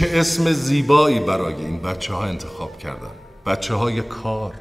چه اسم زیبایی برای این بچه ها انتخاب کردن. بچه های کار.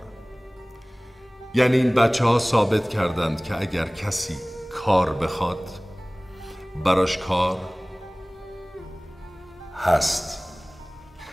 یعنی این بچه ها ثابت کردند که اگر کسی کار بخواد براش کار هست.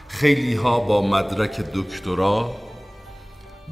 خیلی ها با مدرک دکترا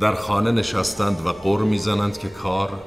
در خانه نشستند و قر می‌زنند که کار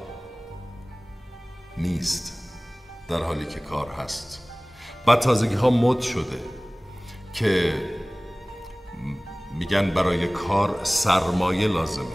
نیست در حالی که کار هست. بعد تازگی ها مد شده. که میگن برای کار سرمایه لازمه.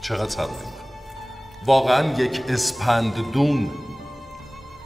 چقدر سرمایه؟ واقعا یک اسپند دون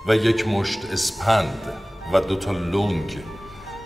و یک مشت اسپند و دوتا لنگ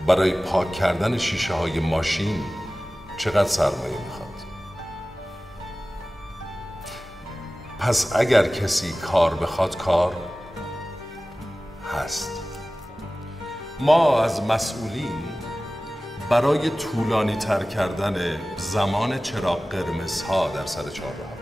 برای پاک کردن شیشه های ماشین چقدر سرمایه می‌خواد؟ پس اگر کسی کار بخواد کار هست. ما از مسئولین برای طولانی تر کردن زمان چراغ قرمز ها در سر چهارراه.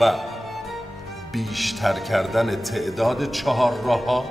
و بیشتر کردن تعداد چهار راه ها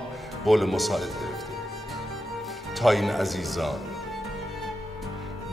قول مساعد گرفتیم. تا این عزیزان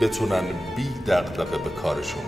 بتونن بی دقدقه به کارشون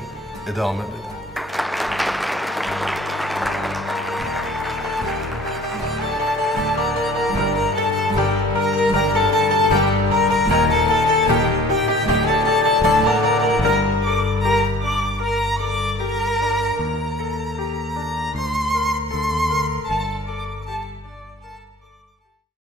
ادامه بدن.